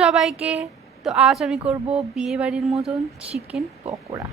সবাইকে। তো আজ আমি করব বিয়েবাড়ির মতন চিকেন পকোড়া।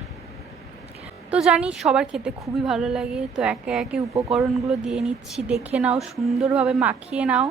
তো জানি সবার খেতে খুবই ভালো লাগে, তো একে একে উপকরণগুলো দিয়ে নিচ্ছি। দেখে নাও, সুন্দরভাবে মাখিয়ে নাও।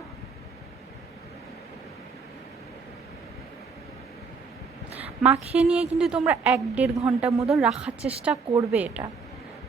মাখিয়ে নিয়ে কিন্তু তোমরা এক দেড় ঘণ্টার মতন রাখার চেষ্টা করবে এটা,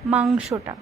মাংসটা।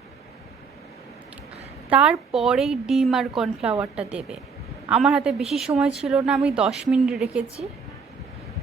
তারপরেই ডিম আর কর্নফ্লাওয়ারটা দেবে। আমার হাতে বেশি সময় ছিল না, আমি দশ মিনিট রেখেছি।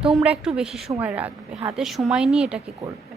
তোমরা একটু বেশি সময় রাখবে, হাতে সময় নিয়ে এটাকে করবে?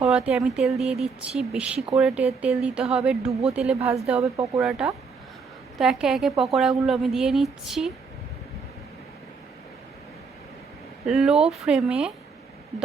কড়াতে আমি তেল দিয়ে দিচ্ছি, বেশি করে তেল দিতে হবে, ডুবো তেলে ভাজতে হবে পকোড়াটা। তো একে একে পকোড়াগুলো আমি দিয়ে নিচ্ছি। লো ফ্লেমে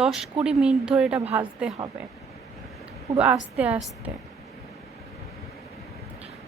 দশ কুড়ি মিনিট ধরে এটা ভাজতে হবে। পুরো আস্তে আস্তে।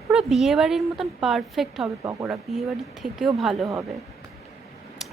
পুরো বিয়েবাড়ির মতন পারফেক্ট হবে পকোড়া। বিয়েবাড়ির থেকেও ভালো হবে।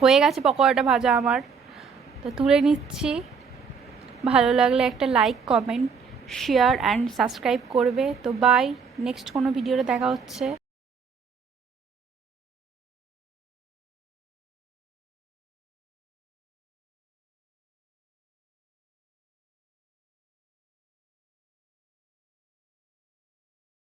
হয়ে গেছে পকোড়াটা ভাজা আমার। তো তুলে নিচ্ছি। ভালো লাগলে একটা like comment share and subscribe করবে। তো বাই নেক্সট কোনো ভিডিওতে দেখা হচ্ছে।